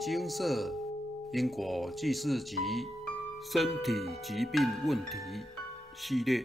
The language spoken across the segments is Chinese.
金色因果记事集身体疾病问题系列。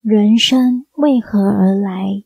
人生为何而来？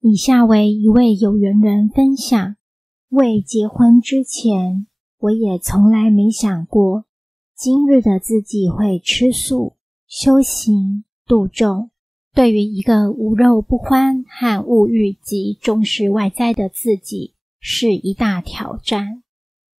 以下为一位有缘人分享：未结婚之前，我也从来没想过，今日的自己会吃素、修行、度众。对于一个无肉不欢和物欲及重视外在的自己，是一大挑战。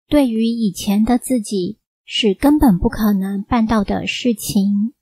对于以前的自己，是根本不可能办到的事情。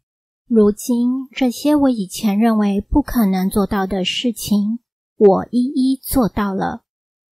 如今，这些我以前认为不可能做到的事情，我一一做到了。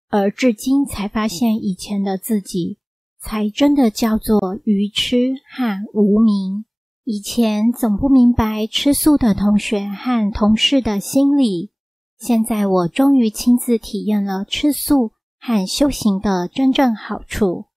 而至今才发现，以前的自己才真的叫做愚痴和无明。以前总不明白吃素的同学和同事的心理，现在我终于亲自体验了吃素和修行的真正好处。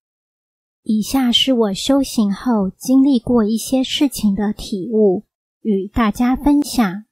以下是我修行后经历过一些事情的体悟，与大家分享。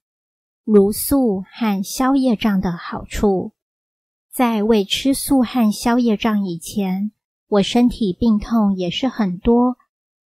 如素和消业障的好处，在未吃素和消业障以前，我身体病痛也是很多。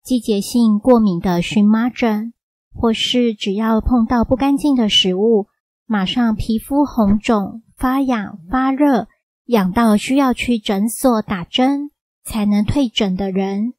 季节性过敏的荨麻疹，或是只要碰到不干净的食物，马上皮肤红肿、发痒、发热，痒到需要去诊所打针才能退疹的人，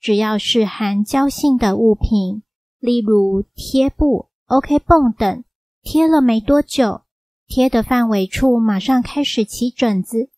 只要是含胶性的物品，例如贴布、OK 绷等，贴了没多久，贴的范围处马上开始起疹子、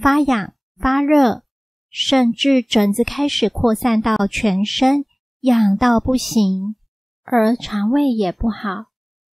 发痒、发热。甚至疹子开始扩散到全身，痒到不行，而肠胃也不好，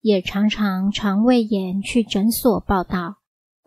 也常常肠胃炎去诊所报道。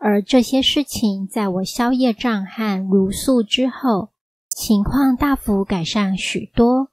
而这些事情在我消业障和如素之后，情况大幅改善许多，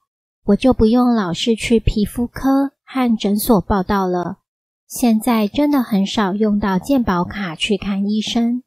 我就不用老是去皮肤科和诊所报道了。现在真的很少用到健保卡去看医生。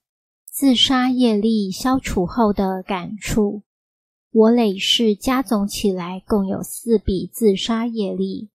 自杀业力消除后的感触，我累世加总起来共有四笔自杀业力。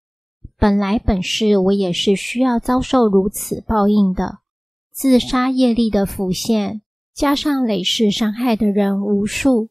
本来本世我也是需要遭受如此报应的。自杀业力的浮现，加上累世伤害的人无数，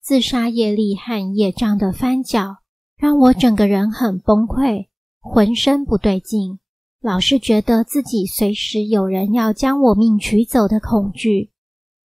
自杀业力和业障的翻搅，让我整个人很崩溃，浑身不对劲，老是觉得自己随时有人要将我命取走的恐惧。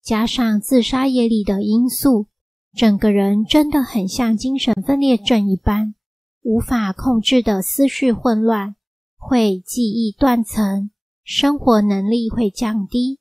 加上自杀业力的因素，整个人真的很像精神分裂症一般，无法控制的思绪混乱，会记忆断层，生活能力会降低，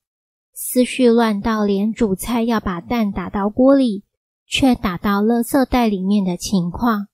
思绪乱到连煮菜要把蛋打到锅里，却打到垃圾袋里面的情况，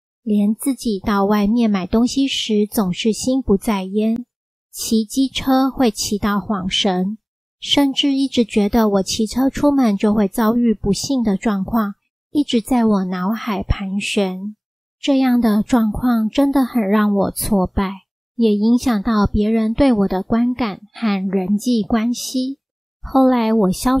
连自己到外面买东西时总是心不在焉，骑机车会骑到晃神。甚至一直觉得我骑车出门就会遭遇不幸的状况，一直在我脑海盘旋。这样的状况真的很让我挫败，也影响到别人对我的观感和人际关系。后来我消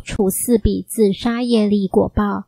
除四笔自杀业力果报，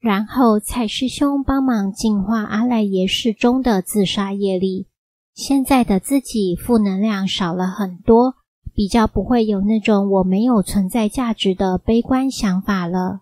然后蔡师兄帮忙净化阿赖耶识中的自杀业力，现在的自己负能量少了很多。比较不会有那种我没有存在价值的悲观想法了。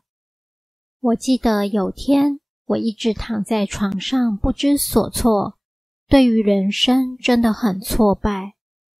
我记得有天，我一直躺在床上不知所措，对于人生真的很挫败，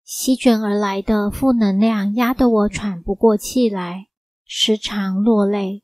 席卷而来的负能量压得我喘不过气来，时常落泪。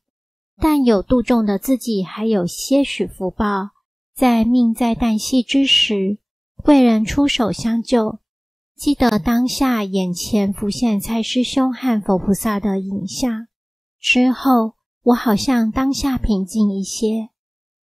但有度众的自己还有些许福报，在命在旦夕之时，贵人出手相救。记得当下眼前浮现蔡师兄和佛菩萨的影像之后，我好像当下平静一些。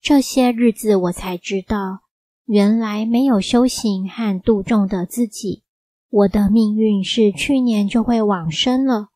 这些日子我才知道，原来没有修行和度众的自己，我的命运是去年就会往生了。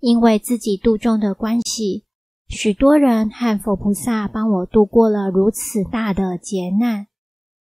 因为自己度众的关系，许多人和佛菩萨帮我度过了如此大的劫难，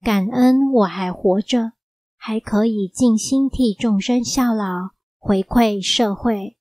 感恩我还活着。还可以尽心替众生效劳，回馈社会。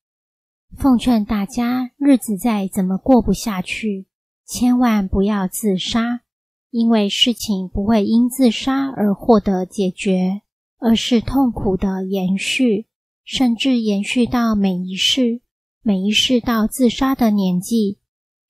奉劝大家，日子再怎么过不下去，千万不要自杀，因为事情不会因自杀而获得解决，而是痛苦的延续，甚至延续到每一世，每一世到自杀的年纪，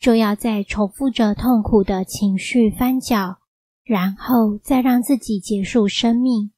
就要再重复着痛苦的情绪翻搅，然后再让自己结束生命。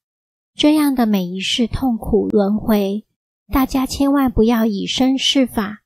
这样的每一世痛苦轮回，大家千万不要以身试法。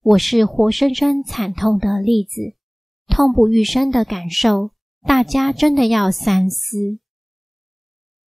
我是活生生惨痛的例子，痛不欲生的感受，大家真的要三思。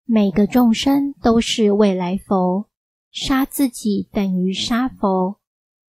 每个众生都是未来佛，杀自己等于杀佛，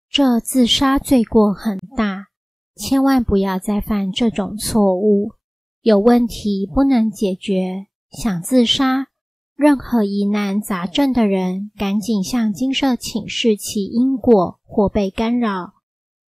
这自杀罪过很大，千万不要再犯这种错误。有问题不能解决，想自杀。任何疑难杂症的人，赶紧向金舍请示其因果或被干扰。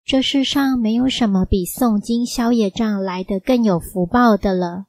这世上没有什么比诵经消业障来的更有福报的了。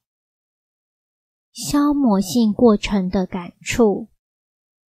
消魔性过程的感触：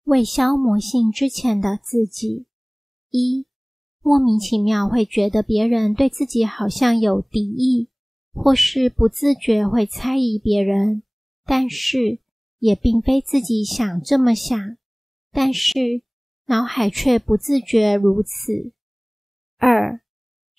未消魔性之前的自己，一莫名其妙会觉得别人对自己好像有敌意，或是不自觉会猜疑别人，但是。也并非自己想这么想，但是脑海却不自觉如此。二，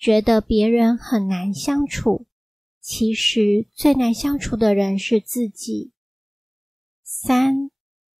觉得别人很难相处，其实最难相处的人是自己。三，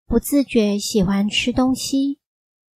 不自觉喜欢吃东西，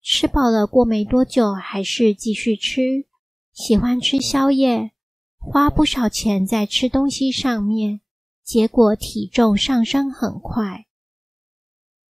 吃饱了过没多久还是继续吃，喜欢吃宵夜，花不少钱在吃东西上面，结果体重上升很快。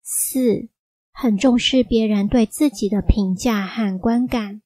四，很重视别人对自己的评价和观感，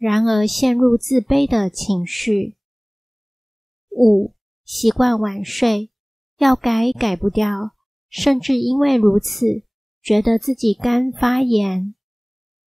然而陷入自卑的情绪。五，习惯晚睡，要改改不掉，甚至因为如此，觉得自己肝发炎。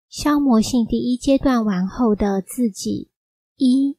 消磨性第一阶段完后的自己：一，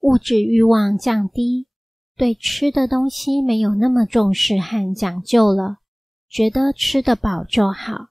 物质欲望降低，对吃的东西没有那么重视和讲究了。觉得吃得饱就好，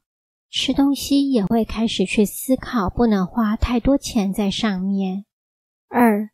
吃东西也会开始去思考，不能花太多钱在上面。二，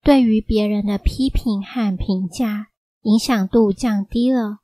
对于别人的批评和评价，影响度降低了，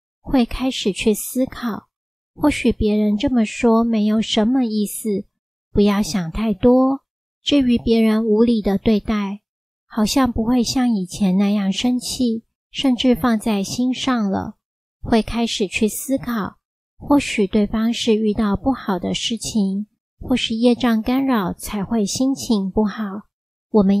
会开始去思考，或许别人这么说没有什么意思，不要想太多。至于别人无理的对待，好像不会像以前那样生气，甚至放在心上了。会开始去思考，或许对方是遇到不好的事情，或是业障干扰才会心情不好。我们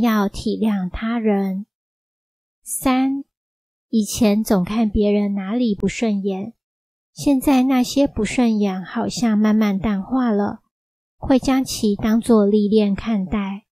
要体谅他人。三，以前总看别人哪里不顺眼，现在那些不顺眼好像慢慢淡化了，会将其当作历练看待，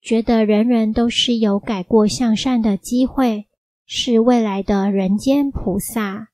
觉得人人都是有改过向善的机会，是未来的人间菩萨。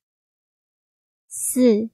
四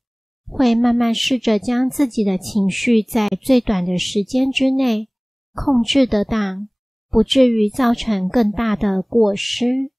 会慢慢试着将自己的情绪在最短的时间之内控制得当，不至于造成更大的过失。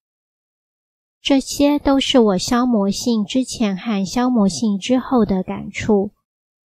这些都是我消磨性之前和消磨性之后的感触。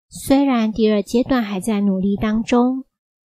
虽然第二阶段还在努力当中，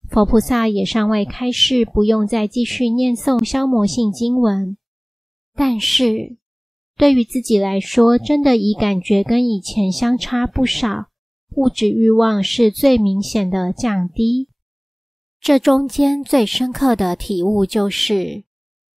佛菩萨也尚未开示，不用再继续念诵消磨性经文，但是。对于自己来说，真的已感觉跟以前相差不少。物质欲望是最明显的降低。这中间最深刻的体悟就是，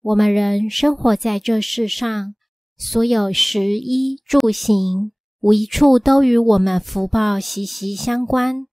我们人生活在这世上，所有食衣住行，无一处都与我们福报息息相关。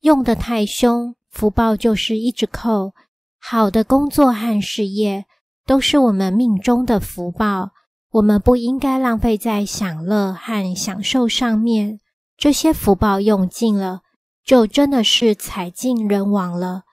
用的太凶，福报就是一直扣。好的工作和事业，都是我们命中的福报。我们不应该浪费在享乐和享受上面，这些福报用尽了，就真的是财尽人亡了。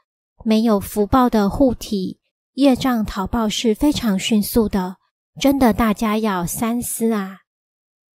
没有福报的护体，业障逃报是非常迅速的，真的大家要三思啊。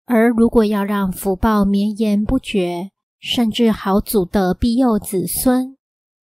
而如果要让福报绵延不绝，甚至好祖的庇佑子孙，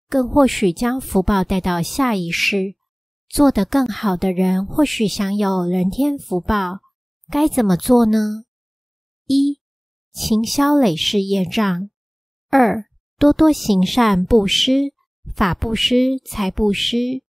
更或许将福报带到下一世。做得更好的人，或许享有人天福报。该怎么做呢？一、勤消累世业障；二、多多行善布施，法布施、财布施，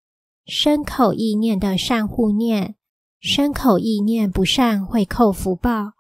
身口意念的善护念，身口意念不善会扣福报。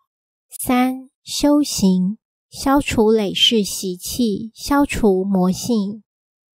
三、修行，消除累世习气，消除魔性。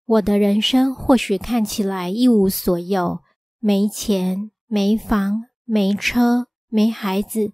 我的人生或许看起来一无所有。没钱、没房、没车、没孩子，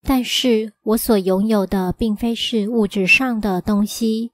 但是我所拥有的并非是物质上的东西，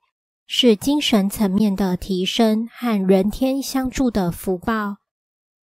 是精神层面的提升和人天相助的福报。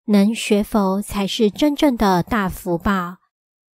能学佛才是真正的大福报。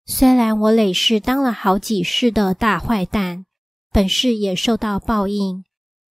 虽然我累世当了好几世的大坏蛋，本世也受到报应，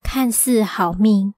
看似好命，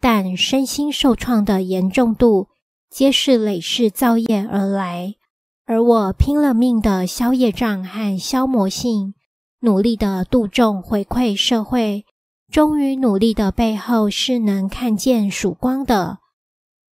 但身心受创的严重度。皆是累世造业而来，而我拼了命的消业障和消魔性，努力的度众回馈社会，终于努力的背后是能看见曙光的。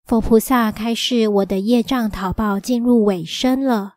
佛菩萨开示我的业障逃报进入尾声了，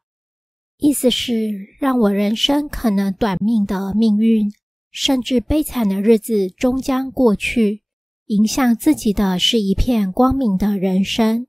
意思是让我人生可能短命的命运，甚至悲惨的日子终将过去，迎向自己的是一片光明的人生。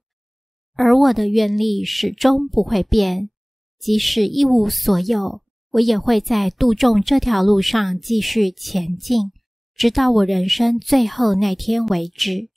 而我的愿力始终不会变，即使一无所有，我也会在度众这条路上继续前进，直到我人生最后那天为止。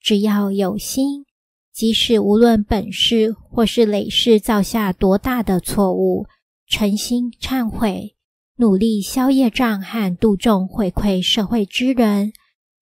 只要有心，即使无论本世或是累世造下多大的错误，诚心忏悔，努力消业障和度众回馈社会之人，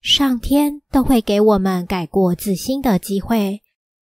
上天都会给我们改过自新的机会。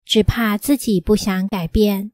只怕自己不想改变，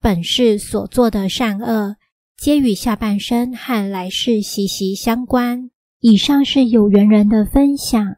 本世所做的善恶，皆与下半生和来世息息相关。以上是有缘人的分享，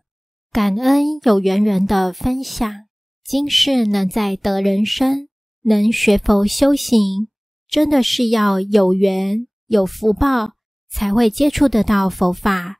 感恩有缘人的分享。今世能在得人生，能学佛修行，真的是要有缘有福报，才会接触得到佛法。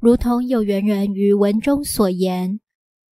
如同有缘人于文中所言。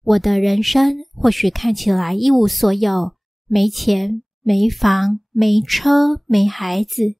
我的人生或许看起来一无所有，没钱、没房、没车、没孩子，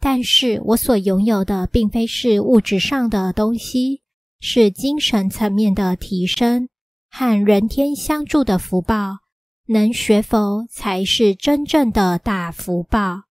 但是我所拥有的并非是物质上的东西，是精神层面的提升和人天相助的福报。能学佛才是真正的大福报。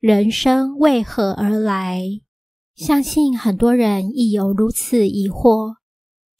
人生为何而来？相信很多人亦有如此疑惑。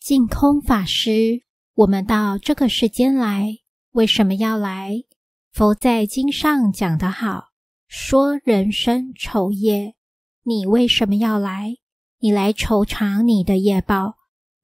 净空法师。我们到这个世间来，为什么要来？佛在经上讲得好，说人生愁业。你为什么要来？你来酬偿你的业报，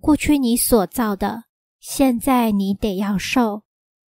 过去你所造的，现在你得要受。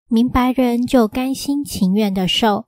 明白人就甘心情愿的受，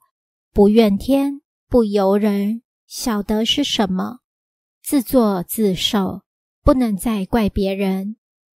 不怨天不尤人，晓得是什么，自作自受，不能再怪别人。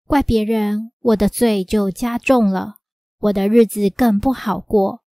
怪别人，我的罪就加重了，我的日子更不好过。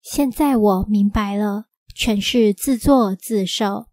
现在我明白了，全是自作自受，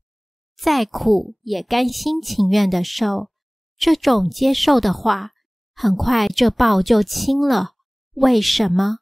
再苦也甘心情愿的受。这种接受的话，很快这报就轻了。为什么？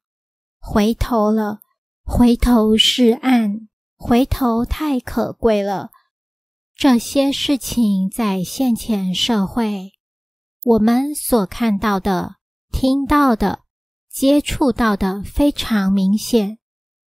回头了，回头是岸，回头太可贵了。这些事情在现前社会。我们所看到的、听到的、接触到的非常明显，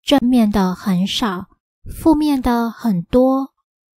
正面的很少，负面的很多。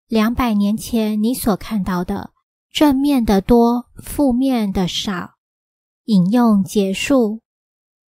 两百年前你所看到的，正面的多，负面的少。引用结束。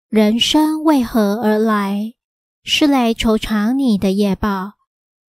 人生为何而来？是来酬偿你的业报。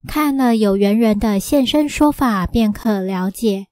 看了有缘人的现身说法，便可了解。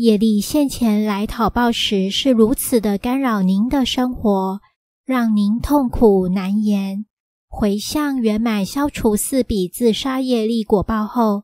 业力现前来讨报时，是如此的干扰您的生活，让您痛苦难言。回向圆满消除四笔自杀业力果报后，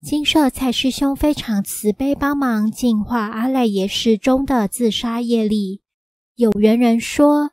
金舍蔡师兄非常慈悲，帮忙净化阿赖耶识中的自杀业力。有缘人说，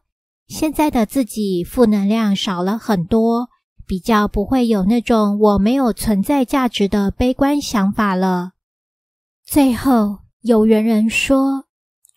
现在的自己负能量少了很多，比较不会有那种我没有存在价值的悲观想法了。最后。有缘人说：“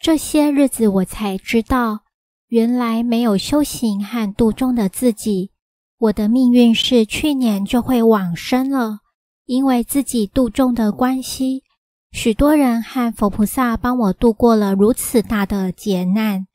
这些日子我才知道，原来没有修行和度中的自己，我的命运是去年就会往生了。因为自己度众的关系，许多人和佛菩萨帮我度过了如此大的劫难，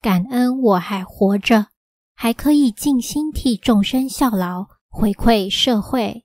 感恩我还活着，还可以尽心替众生效劳，回馈社会，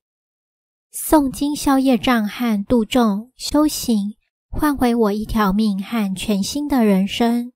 诵经消业障和度众修行。”换回我一条命和全新的人生，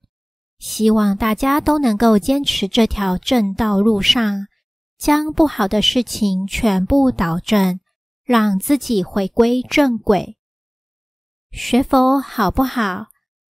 希望大家都能够坚持这条正道路上，将不好的事情全部导正，让自己回归正轨。学佛好不好？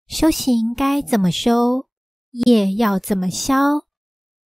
修行该怎么修？业要怎么消？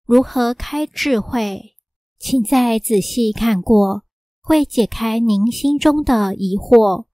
如何开智慧？请再仔细看过，会解开您心中的疑惑。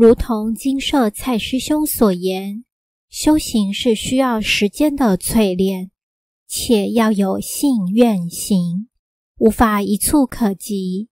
如同金舍蔡师兄所言，修行是需要时间的淬炼，且要有信愿行，无法一蹴可及。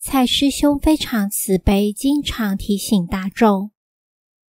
蔡师兄非常慈悲，经常提醒大众，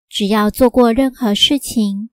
只要做过任何事情，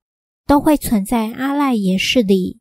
都会存在阿赖耶识里。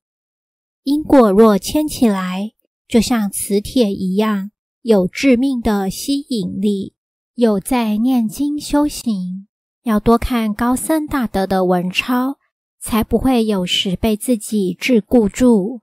因果若牵起来，就像磁铁一样，有致命的吸引力。有在念经修行，要多看高僧大德的文抄，才不会有时被自己桎梏住。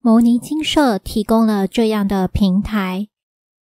牟尼精舍提供了这样的平台，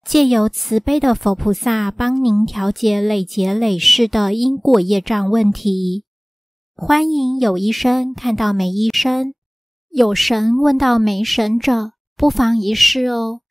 借由慈悲的佛菩萨帮您调节累劫累世的因果业障问题。欢迎有医生看到没医生，有神问到没神者，不妨一试哦。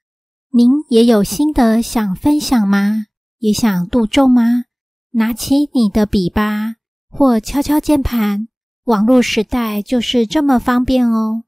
您也有心得想分享吗？也想度众吗？拿起你的笔吧，或敲敲键盘。网络时代就是这么方便哦。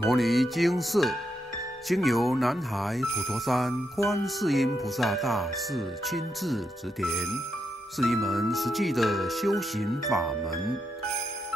摩尼经寺经由南海普陀山观世音菩萨大士亲自指点，是一门实际的修行法门。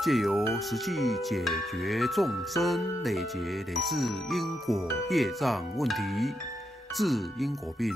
借由实际解决众生累劫累世因果业障问题，治因果病，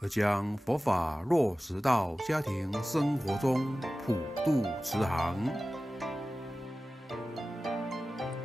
而将佛法落实到家庭生活中，普度慈航。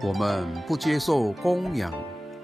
我们不接受供养，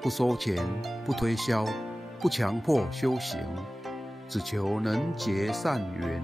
不收钱，不推销，不强迫修行，只求能结善缘，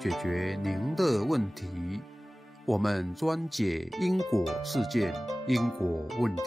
解决您的问题。我们专解因果事件、因果问题、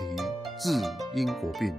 治因果病，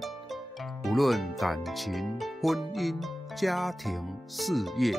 无论感情、婚姻、家庭、事业、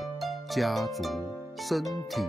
家族、身体、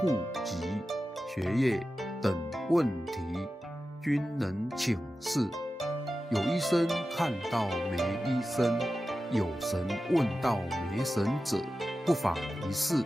户籍、学业等问题，均能请示。有医生看到没医生，有神问到没神者，不妨一试。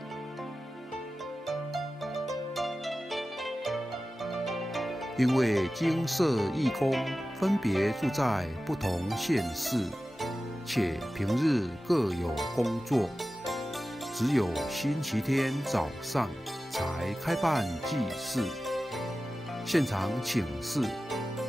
因为金色义工分别住在不同县市，且平日各有工作，只有星期天早上才开办祭祀。现场请示：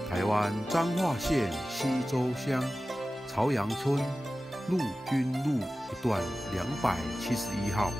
台湾彰化县西周乡朝阳村陆军路一段两百七十一号。